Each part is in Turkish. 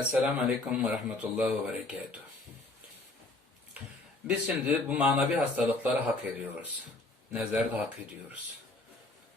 Esselamu Aleyküm ve Rahmetullah ve Berekatuhu. Biz şimdi bu manevi hastalıkları hak ediyoruz. Nezeri de hak ediyoruz.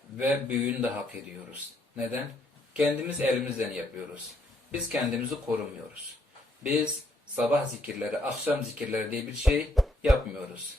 Ve büyüğünü de hak ediyoruz. Neden? Kendimiz elimizden yapıyoruz. Biz kendimizi korumuyoruz. Biz sabah zikirleri, akşam zikirleri diye bir şey yapmıyoruz.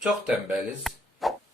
Çok tembeliz.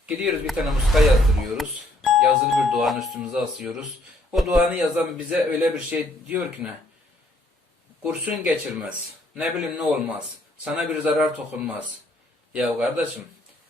Gidiyoruz bir tane muska yazdırıyoruz. Yazılı bir duanın üstümüze asıyoruz. O duanı yazan bize öyle bir şey diyor ki ne? Kurşun geçirmez. Ne bileyim ne olmaz. Sana bir zarar dokunmaz. Ya kardeşim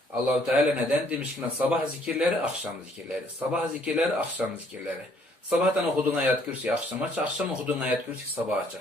Allahu Teala neden demiş ki sabah zikirleri, akşam zikirleri. Sabah zikirleri, akşam zikirleri. Sabahtan okuduğun ayet kürsi akşam aç, akşam okuduğun ayet kürsi sabah aç.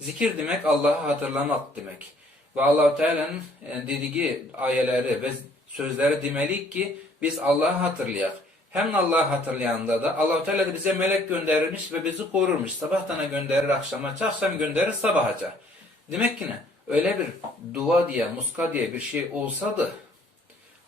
Zikir demek Allah'ı hatırlamak demek. Ve Allahu Teala'nın e, dediği ayeleri ve sözleri demelik ki biz Allah'ı hatırlayak. Hem Allah'ı hatırlayanda da Allahu Teala da bize melek gönderilmiş ve bizi korurmuş. Sabahtan gönderir akşama, akşam gönderir sabahaca. Demek ki ne? Öyle bir dua diye, muska diye bir şey olsaydı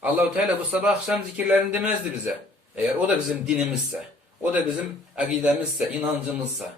Allahu Teala bu sabah akşam zikirlerini demezdi bize. Eğer o da bizim dinimizse, o da bizim akidemizse, inancımızsa.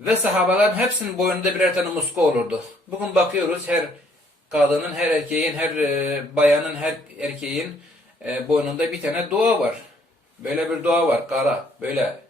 Ve sahabaların hepsinin boynunda birer tane muska olurdu. Bugün bakıyoruz her kadının, her erkeğin, her e, bayanın, her erkeğin e, boynunda bir tane dua var. Böyle bir dua var, kara, böyle.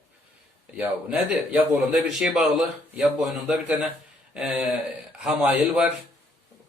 Ya bu nedir? Ya kolunda bir şey bağlı, ya boynunda bir tane e, hamayil var.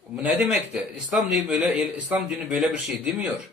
Bu ne demekti? İslam dini böyle İslam dini böyle bir şey demiyor.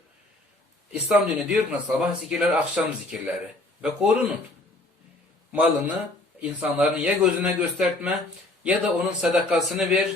İslam dini diyor ki sabah zikirleri, akşam zikirleri ve korunun. Malını insanların ya gözüne göstertme ya da onun sadakasını ver,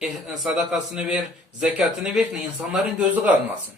eh, sadakasını ver, zekatını ver ki insanların gözü kalmasın.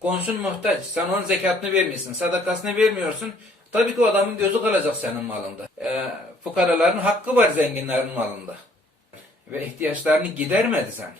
Komşun muhtaç, sen onun zekatını vermiyorsun, sadakasını vermiyorsun. Tabii ki o adamın gözü kalacak senin malında. E, fukaraların hakkı var zenginlerin malında ve ihtiyaçlarını gidermedi sen.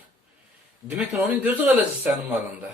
Demek ki onun gözü kalacak senin malında.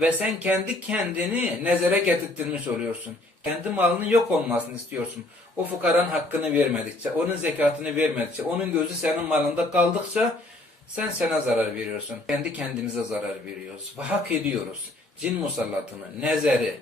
Ve sen kendi kendini nezere getirttirmiş oluyorsun. Kendi malının yok olmasını istiyorsun. O fukaranın hakkını vermedikçe, onun zekatını vermedikçe, onun gözü senin malında kaldıkça sen sana zarar veriyorsun. Kendi kendimize zarar veriyoruz. Ve hak ediyoruz. Cin musallatını, nezeri,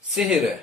sihiri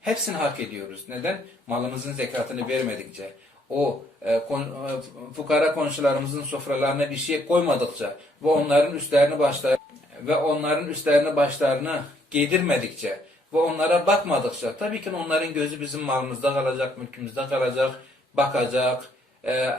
hepsini hak ediyoruz. Neden? Malımızın zekatını vermedikçe o e, kon, e, fukara komşularımızın sofralarına bir şey koymadıkça ve onların üstlerini başlar ve onların üstlerini başlarını giydirmedikçe ve onlara bakmadıkça tabii ki onların gözü bizim malımızda kalacak, mülkümüzde kalacak, bakacak, e, e,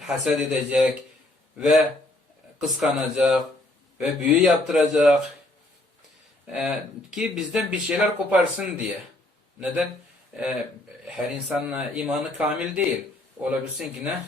haset edecek ve kıskanacak ve büyü yaptıracak e, ki bizden bir şeyler koparsın diye. Neden? E, her insanın imanı kamil değil olabilsin ki ne?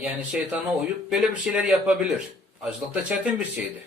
Yani şeytana uyup böyle bir şeyler yapabilir. Açlık da çetin bir şeydi.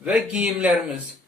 Ve giyimlerimiz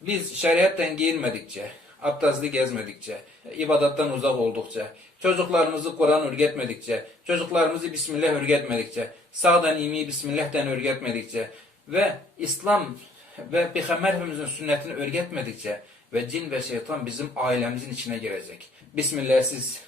biz şeriatten giyinmedikçe, abdestli gezmedikçe, ibadattan uzak oldukça, çocuklarımızı Kur'an öğretmedikçe, çocuklarımızı Bismillah öğretmedikçe, sağdan imi Bismillah'ten öğretmedikçe ve İslam ve Peygamber Efendimizin sünnetini öğretmedikçe ve cin ve şeytan bizim ailemizin içine girecek. Bismillahsiz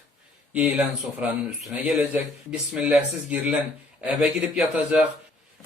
yiyilen sofranın üstüne gelecek. Bismillahsiz girilen eve gidip yatacak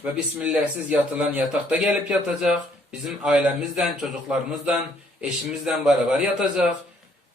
ve Bismillahsiz yatılan yatakta gelip yatacak. Bizim ailemizden, çocuklarımızdan, eşimizden beraber yatacak.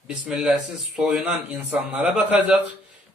Bismillahsiz soyunan insanlara bakacak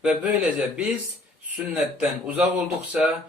ve böylece biz sünnetten uzak oldukça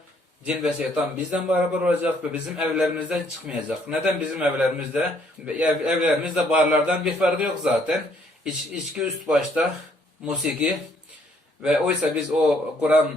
cin ve şeytan bizden beraber olacak ve bizim evlerimizden çıkmayacak. Neden bizim evlerimizde? Ev, evlerimizde barlardan bir farkı yok zaten. İç, içki üst başta, musiki, ve oysa biz o Kur'an,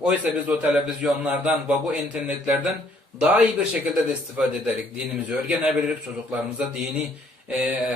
oysa biz o televizyonlardan ve bu internetlerden daha iyi bir şekilde de istifade ederek dinimizi öğrenebiliriz. Çocuklarımıza dini e,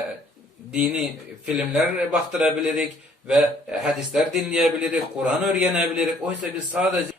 dini filmler baktırabiliriz ve hadisler dinleyebiliriz, Kur'an öğrenebiliriz. Oysa biz sadece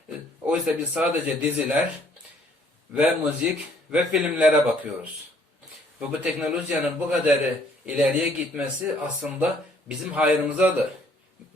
oysa biz sadece diziler ve müzik ve filmlere bakıyoruz. Ve bu teknolojinin bu kadar ileriye gitmesi aslında bizim hayrımızadır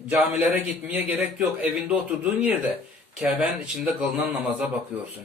camilere gitmeye gerek yok. Evinde oturduğun yerde Kabe'nin içinde kılınan namaza bakıyorsun.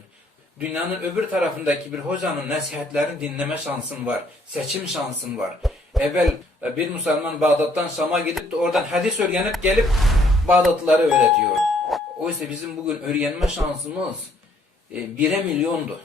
Dünyanın öbür tarafındaki bir hocanın nasihatlerini dinleme şansın var. Seçim şansın var. Evvel e, bir Müslüman Bağdat'tan Şam'a gidip de oradan hadis öğrenip gelip Bağdatlıları öğretiyor. Oysa bizim bugün öğrenme şansımız e, bire milyondu.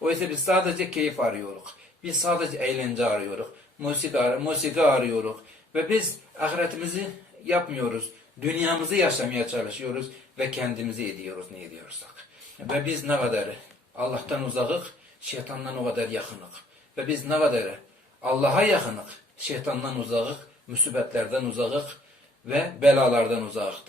Oysa biz sadece keyif arıyoruz. Biz sadece eğlence arıyoruz. Musiki, musiki arıyoruz. Ve biz ahiretimizi yapmıyoruz. Dünyamızı yaşamaya çalışıyoruz ve kendimizi ediyoruz ne ediyorsak. Ve biz ne kadar Allah'tan uzakık, şeytandan o kadar yakınık. Ve biz ne kadar Allah'a yakınık, şeytandan uzakık, musibetlerden uzakık ve belalardan uzakık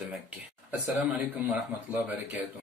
demek ki. Esselamu Aleyküm ve Rahmetullah ve Berekatuhu.